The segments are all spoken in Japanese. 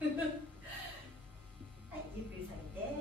はいゆっくり下げて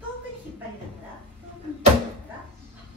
遠くに引っ張りながら遠くに引っ張りながら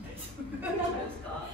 大丈夫ですか？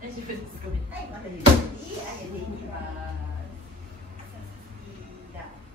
大丈夫ですか？はいまたゆっくり上げていきます。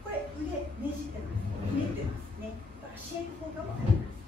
これ腕ねじってますね。じってますねシェイク効果もあります。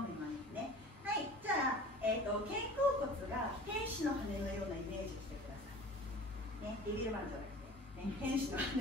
を見ますね。はいじゃあ、えーと、肩甲骨が天使の羽のようなイメージをしてください。ねビビルマンじゃなくて、ね、天使の羽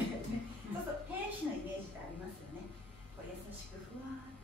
そうそう天使のイメージってありますよね。こう優しくふわーっ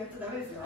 やっちゃダメですよ。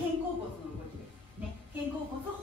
肩甲骨の動きです、ね、肩甲骨を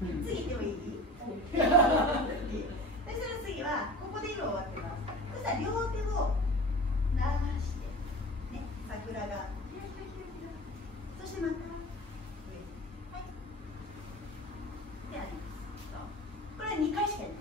次でもいいそしたら次はここで色終わってます。そしたら両手を流してね桜がそしてまたはいであります。これは回しかやね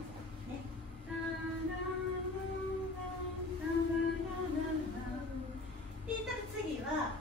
で次は、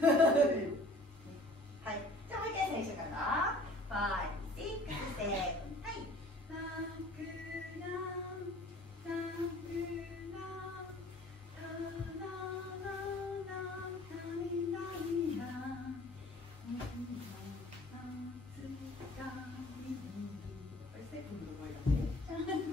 はい。じゃあもう一回最初から。はい、はいはい、はい、はい、はいはい。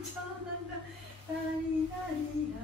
ちい、はなんい。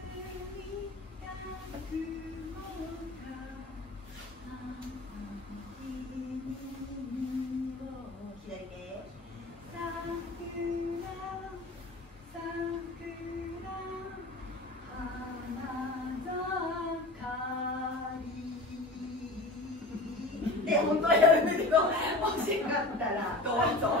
で本当はやるんだけど欲しかったら。どうぞ。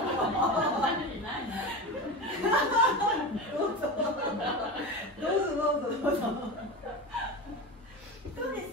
どうぞ。どうぞ。どうぞ。どうです？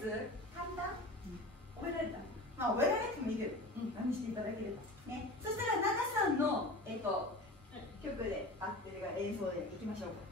簡単？覚えられた？まあ覚えられてもいいけど、うん、何していただければ。ね。そしたら奈々さんのえっと曲であってるが映像でいきましょうか。